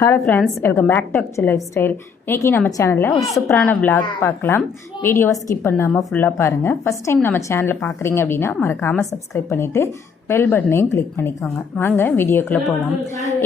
Hello friends welcome back to Akshu life style இன்றைக்கி நம்ம சேனலில் ஒரு சூப்பரான விளாக் பார்க்கலாம். வீடியோவை ஸ்கிப் பண்ணாமல் ஃபுல்லாக பாருங்கள் ஃபஸ்ட் டைம் நம்ம சேனலில் பார்க்குறீங்க அப்படின்னா மறக்காமல் சப்ஸ்கிரைப் பண்ணிவிட்டு பெல் பட்டனையும் கிளிக் பண்ணிக்கோங்க. வாங்க வீடியோக்குள்ளே போகலாம்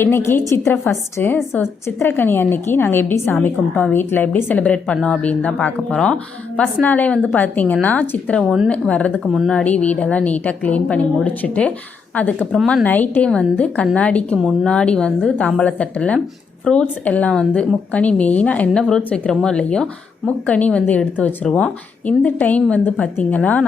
இன்றைக்கி சித்திரை ஃபஸ்ட்டு ஸோ சித்திரக்கனி அன்னைக்கு நாங்கள் எப்படி சாமி கும்பிட்டோம் வீட்டில் எப்படி செலிப்ரேட் பண்ணோம் அப்படின்னு தான் பார்க்க போகிறோம் ஃபஸ்ட் நாளே வந்து பார்த்திங்கன்னா சித்திரை ஒன்று வர்றதுக்கு முன்னாடி வீடெல்லாம் நீட்டாக க்ளீன் பண்ணி முடிச்சுட்டு அதுக்கப்புறமா நைட்டே வந்து கண்ணாடிக்கு முன்னாடி வந்து தாம்பழத்தட்டில் ஃப்ரூட்ஸ் எல்லாம் வந்து முக்கனி மெயினாக என்ன ஃப்ரூட்ஸ் வைக்கிறோமோ இல்லையோ முக்கனி வந்து எடுத்து வச்சுருவோம். இந்த டைம் வந்து பார்த்திங்கன்னா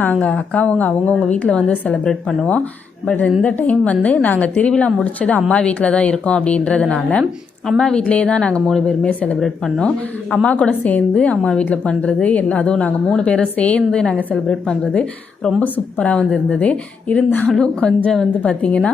நாங்கள் அக்காவங்க அவங்கவுங்க வீட்டில் வந்து செலிப்ரேட் பண்ணுவோம். பட் இந்த டைம் வந்து நாங்கள் திருவிழா முடிச்சது அம்மா வீட்டில் தான் இருக்கோம் அப்படின்றதுனால அம்மா வீட்டிலேயே தான் நாங்கள் மூணு பேருமே செலிப்ரேட் பண்ணோம். அம்மா கூட சேர்ந்து அம்மா வீட்டில் பண்ணுறது எல்லா அதுவும் நாங்கள் மூணு பேரும் சேர்ந்து நாங்கள் செலிப்ரேட் பண்ணுறது ரொம்ப சூப்பராக வந்து இருந்தது. இருந்தாலும் கொஞ்சம் வந்து பார்த்திங்கன்னா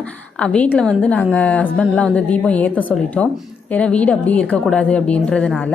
வீட்டில் வந்து நாங்கள் ஹஸ்பண்ட்லாம் வந்து தீபம் ஏற்ற சொல்லிட்டோம். ஏன்னா வீடு அப்படியே இருக்கக்கூடாது அப்படின்றதுனால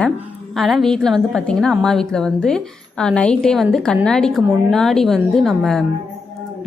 ஆனால் வீட்டில் வந்து பார்த்திங்கன்னா அம்மா வீட்டில் வந்து நைட்டே வந்து கண்ணாடிக்கு முன்னாடி வந்து நம்ம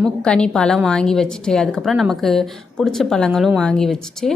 முக்கனி பழம் வாங்கி வச்சுட்டு அதுக்கப்புறம் நமக்கு பிடிச்ச பழங்களும் வாங்கி வச்சுட்டு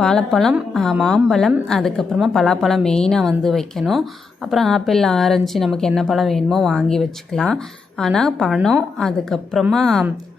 வாழைப்பழம் மாம்பழம் அதுக்கப்புறமா பலாப்பழம் மெயினாக வந்து வைக்கணும். அப்புறம் ஆப்பிள் ஆரஞ்சு நமக்கு என்ன பழம் வேணுமோ வாங்கி வச்சுக்கலாம். ஆனால் பணம் அதுக்கப்புறமா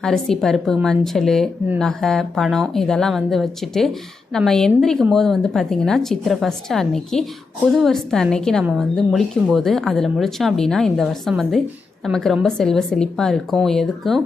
அரிசி பருப்பு மஞ்சள் நகை பணம் இதெல்லாம் வந்து வச்சுட்டு நம்ம எந்திரிக்கும் போது வந்து பார்த்திங்கன்னா சித்திரை ஃபஸ்ட்டு அன்னைக்கு புது வருஷத்து அன்னைக்கு நம்ம வந்து முழிக்கும்போது அதில் முழிச்சோம் அப்படின்னா இந்த வருஷம் வந்து நமக்கு ரொம்ப செல்வ செழிப்பாக இருக்கும். எதுக்கும்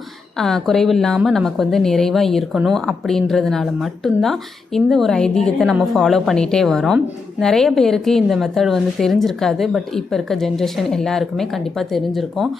குறைவில்லாமல் நமக்கு வந்து நிறைவாக இருக்கணும் அப்படின்றதுனால மட்டும்தான் இந்த ஒரு ஐதீகத்தை நம்ம ஃபாலோ பண்ணிகிட்டே வரோம். நிறைய பேருக்கு இந்த மெத்தட் வந்து தெரிஞ்சிருக்காது பட் இப்போ இருக்க ஜென்ரேஷன் எல்லாருக்குமே கண்டிப்பாக தெரிஞ்சிருக்கும்.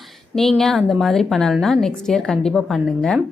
நீங்கள் அந்த மாதிரி பண்ணலைன்னா நெக்ஸ்ட் இயர் கண்டிப்பாக பண்ணுங்கள்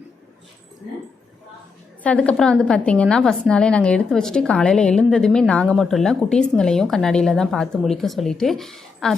ஸோ அதுக்கப்புறம் வந்து பார்த்திங்கன்னா ஃபஸ்ட் நாளே நாங்கள் எடுத்து வச்சுட்டு காலையில் எழுந்ததுமே நாங்கள் மட்டும் இல்லை குட்டீஸுங்களையும் கண்ணாடியில் தான் பார்த்து முடிக்க சொல்லிவிட்டு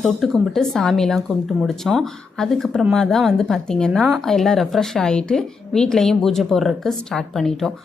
தொட்டு கும்பிட்டு சாமியெல்லாம் கும்பிட்டு முடித்தோம் அதுக்கப்புறமா தான் வந்து பார்த்திங்கன்னா எல்லாம் ரெஃப்ரெஷ் ஆகிட்டு வீட்லேயும் பூஜை போடுறதுக்கு ஸ்டார்ட் பண்ணிட்டோம்.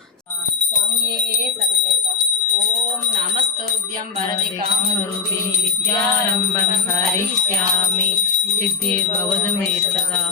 ஓம் பரதி காமரூபிணி வித்யாரம்பம் ஹரிஷ்யாமி சித்திர் பவது சதா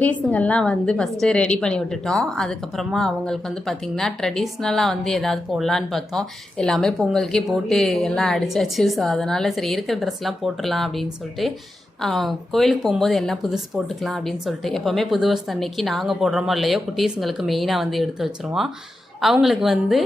குட்டீஸுங்கெல்லாம் வந்து ஃபஸ்ட்டு ரெடி பண்ணி விட்டுட்டோம். அதுக்கப்புறமா அவங்களுக்கு வந்து பார்த்திங்கன்னா ட்ரெடிஷ்னலாக வந்து ஏதாவது போடலான்னு பார்த்தோம். எல்லாமே பொங்கலுக்கே போட்டு எல்லாம் அடிச்சாச்சு. ஸோ அதனால் சரி இருக்கிற ட்ரெஸ்லாம் போட்டுடலாம் அப்படின்னு சொல்லிட்டு கோயிலுக்கு போகும்போது எல்லாம் புதுசு போட்டுக்கலாம் அப்படின்னு சொல்லிட்டு எப்போவுமே புது வருஷத்து அன்னைக்கு நாங்கள் போடுறோமோ இல்லையோ குட்டீஸுங்களுக்கு மெயினாக வந்து எடுத்து வச்சுருவோம். அவங்களுக்கு வந்து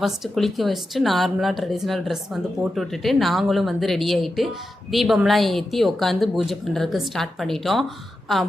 ஃபஸ்ட்டு குளிக்க வச்சுட்டு நார்மலாக ட்ரெடிஷ்னல் ட்ரெஸ் வந்து போட்டு விட்டுட்டு நாங்களும் வந்து ரெடி ஆகிட்டு தீபம்லாம் ஏற்றி உட்காந்து பூஜை பண்ணுறதுக்கு ஸ்டார்ட் பண்ணிட்டோம்.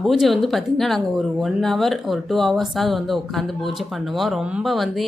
பூஜை வந்து பார்த்திங்கன்னா நாங்கள் ஒரு ஒன் ஹவர் ஒரு டூ ஹவர்ஸாவது வந்து உட்காந்து பூஜை பண்ணுவோம். ரொம்ப வந்து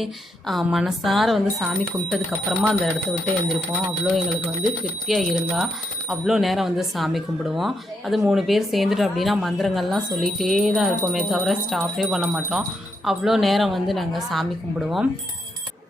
மனசார வந்து சாமி கும்பிட்டதுக்கப்புறமா அந்த இடத்த விட்டு எழுந்திருப்போம். அவ்வளோ எங்களுக்கு வந்து திருப்தியாக இருந்தால் அவ்வளோ நேரம் வந்து சாமி கும்பிடுவோம். அது மூணு பேர் சேர்ந்துட்டோம் அப்படின்னா மந்திரங்கள்லாம் சொல்லிகிட்டே தான் இருப்போமே தவிர ஸ்டாப்பே பண்ண மாட்டோம். அவ்வளோ நேரம் வந்து நாங்கள் சாமி கும்பிடுவோம்.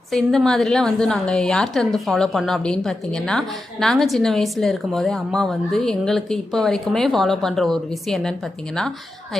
ஸோ இந்த மாதிரிலாம் வந்து நாங்கள் யார்கிட்ட இருந்து ஃபாலோ பண்ணோம் அப்படின்னு பார்த்தீங்கன்னா நாங்கள் சின்ன வயசில் இருக்கும்போதே அம்மா வந்து எங்களுக்கு இப்போ வரைக்குமே ஃபாலோ பண்ணுற ஒரு விஷயம் என்னன்னு பார்த்தீங்கன்னா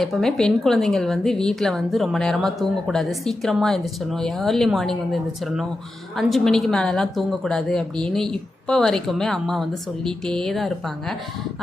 எப்போவுமே பெண் குழந்தைகள் வந்து வீட்டில் வந்து ரொம்ப நேரமாக தூங்கக்கூடாது. சீக்கிரமாக எழுந்திரிச்சிடணும் ஏர்லி மார்னிங் வந்து எழுந்திரிச்சிடணும் அஞ்சு மணிக்கு மேலெலாம் தூங்கக்கூடாது அப்படின்னு இப்போ வரைக்குமே அம்மா வந்து சொல்லிகிட்டே தான் இருப்பாங்க.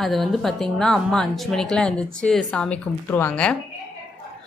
அது வந்து பார்த்திங்கன்னா அம்மா அஞ்சு மணிக்கெலாம் எழுந்திரிச்சு சாமி கும்பிட்ருவாங்க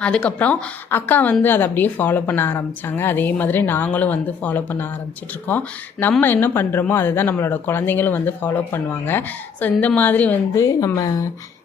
அதுக்கப்புறம் அக்கா வந்து அதை அப்படியே ஃபாலோ பண்ண ஆரம்பித்தாங்க அதே மாதிரி நாங்களும் வந்து ஃபாலோ பண்ண ஆரம்பிச்சிட்ருக்கோம் நம்ம என்ன பண்ணுறோமோ அதுதான் நம்மளோட குழந்தைங்களும் வந்து ஃபாலோ பண்ணுவாங்க. ஸோ இந்த மாதிரி வந்து நம்ம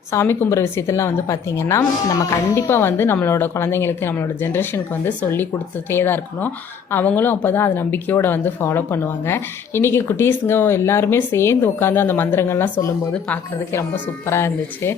சாமி கும்பிட்ற விஷயத்தெல்லாம் வந்து பார்த்திங்கன்னா நம்ம கண்டிப்பாக வந்து நம்மளோட குழந்தைங்களுக்கு நம்மளோட ஜென்ரேஷனுக்கு வந்து சொல்லி கொடுத்துட்டே தான் இருக்கணும். அவங்களும் அப்போ தான் அது நம்பிக்கையோடு வந்து ஃபாலோ பண்ணுவாங்க. இன்றைக்கி குட்டீஸுங்க எல்லாருமே சேர்ந்து உட்காந்து அந்த மந்திரங்கள்லாம் சொல்லும்போது பார்க்குறதுக்கு ரொம்ப சூப்பராக இருந்துச்சு.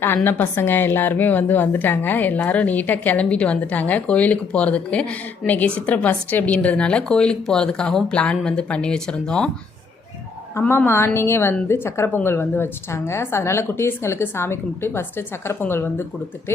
அண்ணன் பசங்க எல்லாருமே வந்து வந்துட்டாங்க. எல்லாரும் நீட்டாக கிளம்பிட்டு வந்துட்டாங்க. கோயிலுக்கு போகிறதுக்கு இன்றைக்கி சித்திரை ஃபஸ்ட்டு அப்படின்றதுனால கோயிலுக்கு போகிறதுக்காகவும் பிளான் வந்து பண்ணி வச்சுருந்தோம். அம்மா மார்னிங்கே வந்து சக்கரை பொங்கல் வந்து வச்சுட்டாங்க. ஸோ அதனால் குட்டீஸ்களுக்கு சாமி கும்பிட்டு ஃபஸ்ட்டு சக்கரை பொங்கல் வந்து கொடுத்துட்டு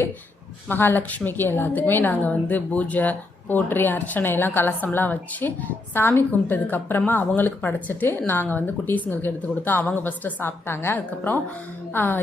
மகாலட்சுமிக்கு எல்லாத்துக்குமே நாங்கள் வந்து பூஜை போற்றி அர்ச்சனை எல்லாம் கலசம்லாம் வச்சு சாமி கும்பிட்டதுக்கப்புறமா அவங்களுக்கு படைச்சிட்டு நாங்கள் வந்து குட்டீஸுங்களுக்கு எடுத்து கொடுத்தோம். அவங்க ஃபஸ்ட்டு சாப்பிட்டாங்க. அதுக்கப்புறம்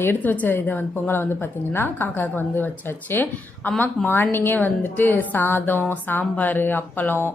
எடுத்து வச்ச இதை வந்து பொங்கலை வந்து பார்த்திங்கன்னா காக்காவுக்கு வந்து வச்சாச்சு. அம்மாவுக்கு மார்னிங்கே வந்துட்டு சாதம் சாம்பார் அப்பளம்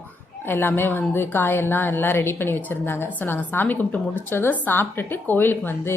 எல்லாமே வந்து காயெல்லாம் எல்லாம் ரெடி பண்ணி வச்சுருந்தாங்க. ஸோ நாங்கள் சாமி கும்பிட்டு முடிச்சதும் சாப்பிட்டுட்டு கோயிலுக்கு வந்து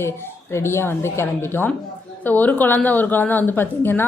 ரெடியாக வந்து கிளம்பிட்டோம். ஸோ ஒரு குழந்த ஒரு குழந்த வந்து பார்த்திங்கன்னா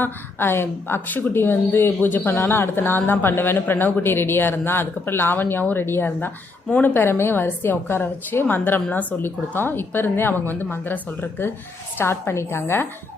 அக்ஷுக்குட்டி வந்து பூஜை பண்ணானா அடுத்து நான் தான் பண்ணுவேன்னு பிரணவ்குட்டி ரெடியாக இருந்தான் அதுக்கப்புறம் லாவண்யாவும் ரெடியாக இருந்தான் மூணு பேருமே வரிசையாக உட்கார வச்சு மந்திரம்லாம் சொல்லி கொடுத்தோம். இப்போ இருந்தே அவங்க வந்து மந்திரம் சொல்கிறதுக்கு ஸ்டார்ட் பண்ணிட்டாங்க.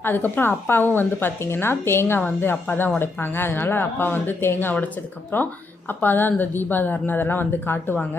அதுக்கப்புறம் அப்பாவும் வந்து பார்த்திங்கன்னா தேங்காய் வந்து அப்பா தான் உடைப்பாங்க. அதனால் அப்பா வந்து தேங்காய் உடைச்சதுக்கப்புறம் அப்பா தான் அந்த தீபாதாரணம் அதெல்லாம் வந்து காட்டுவாங்க.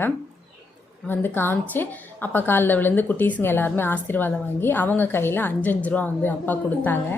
வந்து காமிச்சு அப்பா காலில் விழுந்து குட்டீஸுங்க எல்லாருமே ஆசீர்வாதம் வாங்கி அவங்க கையில் அஞ்சு ரூபா வந்து அப்பா கொடுத்தாங்க.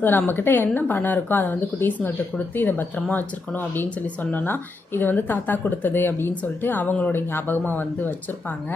ஸோ நம்மக்கிட்ட என்ன பணம் இருக்கோ அதை வந்து குட்டீஸுங்கள்ட்ட கொடுத்து இதை பத்திரமா வச்சுருக்கணும் அப்படின்னு சொல்லி சொன்னோன்னா இது வந்து தாத்தா கொடுத்தது அப்படின்னு சொல்லிட்டு அவங்களோட ஞாபகமாக வந்து வச்சுருப்பாங்க.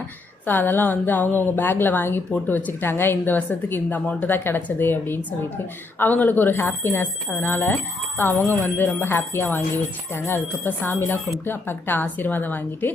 ஸோ அதெல்லாம் வந்து அவங்கவுங்க பேக்கில் வாங்கி போட்டு வச்சுக்கிட்டாங்க. இந்த வருஷத்துக்கு இந்த அமௌண்ட்டு தான் கிடச்சிது அப்படின்னு சொல்லிட்டு. அவங்களுக்கு ஒரு ஹாப்பினஸ் அதனால் ஸோ அவங்க வந்து ரொம்ப ஹாப்பியாக வாங்கி வச்சுக்கிட்டாங்க. அதுக்கப்புறம் சாமிலாம் கும்பிட்டு அப்பாக்கிட்ட ஆசீர்வாதம் வாங்கிட்டு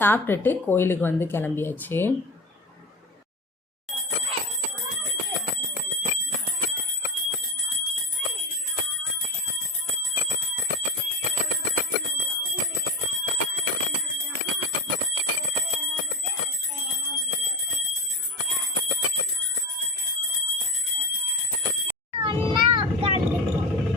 சாப்பிட்டுட்டு கோயிலுக்கு வந்து கிளம்பியாச்சு.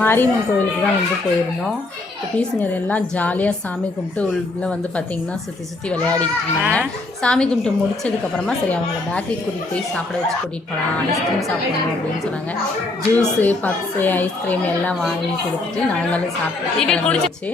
மாரியம்மன் கோயிலுக்கு தான் வந்து போயிருந்தோம். குட்டீஸுங்க எல்லாம் ஜாலியாக சாமி கும்பிட்டு உள்ளே வந்து பார்த்திங்கன்னா சுற்றி சுற்றி விளையாடிக்கிட்டு இருந்தாங்க. சாமி கும்பிட்டு முடிச்சதுக்கப்புறமா சரி அவங்கள பேக்கரி கூட்டிகிட்டு போய் சாப்பிட வச்சு கூட்டிகிட்டு போகலாம் ஐஸ்கிரீம் சாப்பிடணும் அப்படின்னு சொன்னாங்க. ஜூஸு பப்ஸு ஐஸ்கிரீம் எல்லாம் வாங்கி கொடுத்துட்டு நாங்களும் சாப்பிட்டு.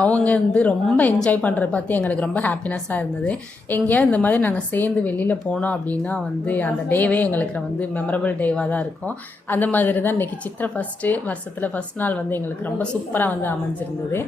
அவங்க வந்து ரொம்ப என்ஜாய் பண்ணுறத பார்த்து எங்களுக்கு ரொம்ப ஹாப்பினஸ்ஸாக இருந்தது. எங்கேயாவது இந்த மாதிரி நாங்கள் சேர்ந்து வெளியில் போனோம் அப்படின்னா வந்து அந்த டேவே எங்களுக்கு வந்து மெமரபிள் டேவாக தான் இருக்கும். அந்த மாதிரி தான் இன்றைக்கி சித்திரை ஃபஸ்ட்டு வருஷத்தில் ஃபஸ்ட் நாள் வந்து எங்களுக்கு ரொம்ப சூப்பராக வந்து அமைஞ்சிருந்தது.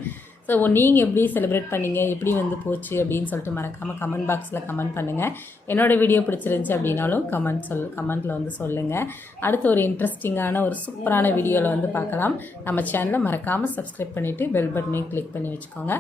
ஸோ நீங்கள் எப்படி செலிப்ரேட் பண்ணீங்க? எப்படி வந்து போச்சு? அப்படின்னு சொல்லிட்டு மறக்காமல் கமெண்ட் பாக்ஸில் கமெண்ட் பண்ணுங்கள் என்னோடய வீடியோ பிடிச்சிருந்துச்சி அப்படின்னாலும் கமெண்ட் சொல் கமெண்ட்டில் வந்து சொல்லுங்கள் அடுத்து ஒரு இன்ட்ரெஸ்டிங்கான ஒரு சூப்பரான வீடியோவில் வந்து பார்க்கலாம். நம்ம சேனலை மறக்காமல் சப்ஸ்கிரைப் பண்ணிவிட்டு பெல் பட்டனையும் கிளிக் பண்ணி வச்சுக்கோங்க.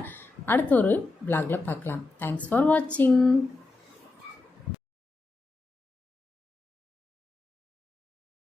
அடுத்து ஒரு பிளாகில் பார்க்கலாம். தேங்க்ஸ் ஃபார் வாட்சிங்